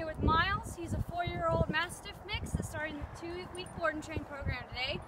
here with Myles. He's a four-year-old Mastiff mix that's starting the two-week board and train program today.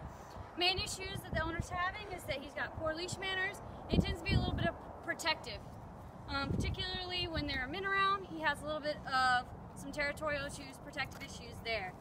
Main issues that the owner's having is that he's got poor leash manners. He tends to be a little bit protective, um, particularly when there are men around. He has a little bit of some territorial issues, protective issues there.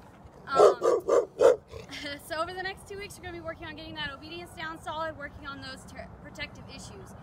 Um, so over the next two weeks, we're going to be working on getting that obedience down solid, working on those protective issues.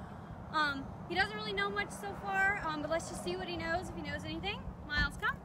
Um, he doesn't really know much so far, um, but let's just see what he knows, if he knows anything. Myles, come.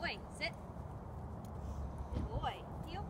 Boy. Sit. Good boy. Heel.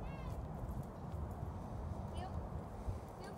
Heel. Heel.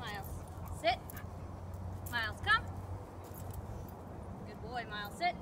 Myles, sit. Myles, come. Good boy, Myles, sit.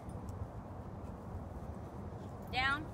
Down.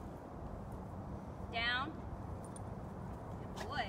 Good boy.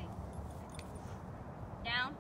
Down.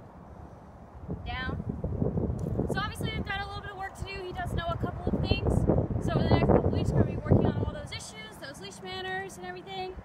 Down. So obviously we've got a little bit of work to do. He does know a couple of things. So over the next couple weeks we're going to be working on all those issues, those leash manners and everything,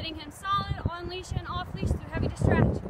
getting him solid on leash and off leash through heavy distraction.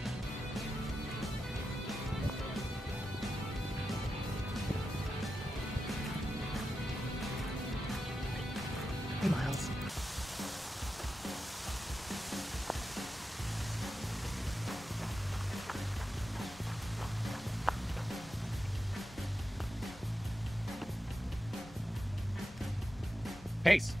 Pace.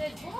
Said, whoa.